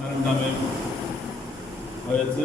নামে হয়েছে।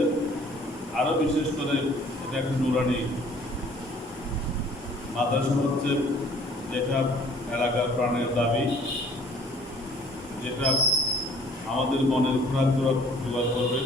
আরও বিশেষ করে এটা একটা নুরানি মাদ্রাসা হচ্ছে যেটা এলাকার প্রাণের দাবি, যেটা আমাদের মনের খোরাক জোগাড় করবে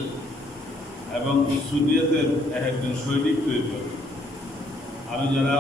এবং সুনিয়তের এক একজন সৈনিক তৈরি করবে আমি যারা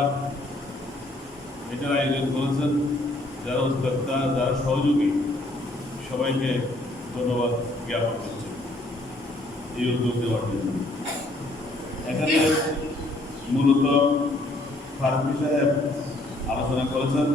এটার আয়োজন করেছেন, যারা উদ্যোক্তা যারা সহযোগী, সবাইকে ধন্যবাদ জ্ঞাপন করছি। এই উদ্যোগ দেওয়ার জন্য এখানে মূলত ফারুকি সাহেব আলোচনা করেছেন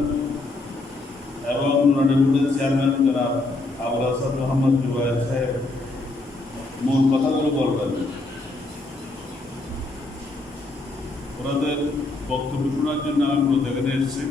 এবং ডেপুটি চেয়ারম্যান জনাব আবুল হাসান মোহাম্মদ জুবাইর সাহেব মূল কথাগুলো বলবেন। ওনাদের বক্তব্য শোনার জন্য আমি মূলত এখানে এসেছি।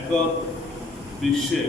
এখন বিশ্বে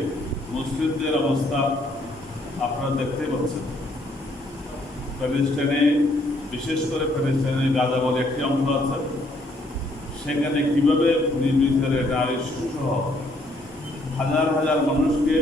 মুসলিমদের অবস্থা আপনারা দেখতেই পাচ্ছেন। প্যালেস্টাইনে, বিশেষ করে প্যালেস্টাইনে গাজা বলে একটি অংশ আছে। সেখানে কীভাবে নির্বিচারে নারী শিশুসহ হাজার হাজার মানুষকে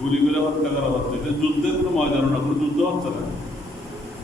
গুলি করে হত্যা করা হচ্ছে। এটা যুদ্ধের কোনো ময়দান না, কোনো যুদ্ধ হচ্ছে না।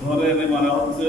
ধরে এনে মারা হচ্ছে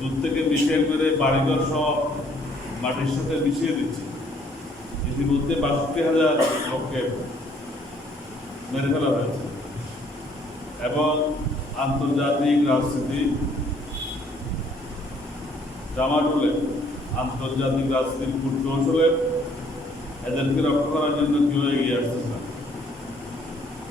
যুদ্ধ থেকে মিশিয়ে করে বাড়িঘর সহ মাটির সাথে মিশিয়ে দিচ্ছে। ইতিমধ্যে বাষট্টি হাজার লোককে মেরে ফেলা হয়েছে এবং আন্তর্জাতিক রাজনীতি, জামাটুলে আন্তর্জাতিক রাজনীতির কূটকৌশলে এদেরকে রক্ষা করার জন্য কেউ এগিয়ে আসতেছে না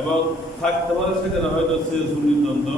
এবং থাকতে পারে সেখানে হয়তো সে সুনির্দ্বন্দ্ব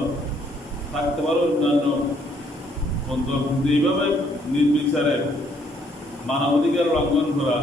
থাকতে পারে অন্যান্য বন্ধু এইভাবে নির্বিচারে মানবাধিকার লঙ্ঘন করা,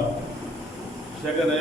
সেখানে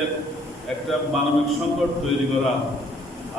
একটা মানবিক সংকট তৈরি করা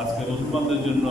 আজকে মুসলমানদের জন্য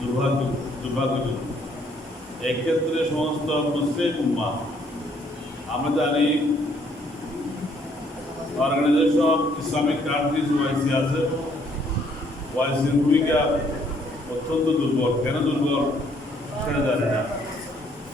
দুর্ভাগ্য, দুর্ভাগ্যজনক। এক্ষেত্রে সমস্ত মুসলিম উম্মা, আমরা জানি organisation of Islamic countries, OIC আছে। ওয়াইসির ভূমিকা অত্যন্ত দুর্বল। কেন দুর্বল? সেটা জানি না।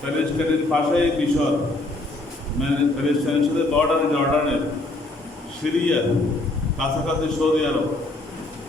প্যালেস্টাইনের পাশেই মিশর মানে প্যালেস্টাইনের সাথে বর্ডারে জর্ডানের সিরিয়ার কাছাকাছি সৌদি আরব।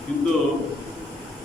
কিন্তু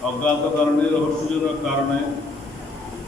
অজ্ঞাত কারণে, রহস্যজনক কারণে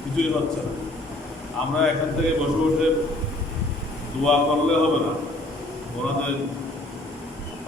কিছুই হচ্ছে না। আমরা এখান থেকে বসে বসে দোয়া করলে হবে না। ওনাদের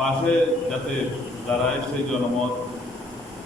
পাশে যাতে দাঁড়ায় সেই জনমত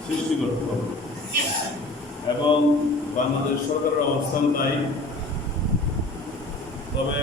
সৃষ্টি করতে হবে এবং বাংলাদেশ সরকারের অবস্থান তাই। তবে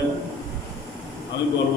আমি বলব,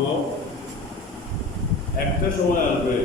একটা সময় আসবে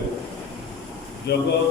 যখন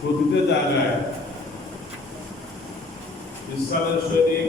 প্রতিটা জায়গায় ইসলামের সৈনিক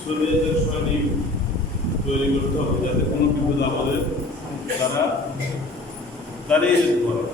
সুনিয়তের সৈনিক তৈরি করতে হবে যাতে কোনো বিপদ আমাদের তারা দাঁড়িয়ে যেতে পারে।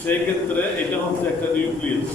সেই এটা হচ্ছে একটা নিউক্লিয়াস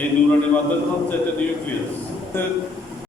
এই নিউরনের মাধ্যমে হচ্ছে একটা নিউক্লিয়াস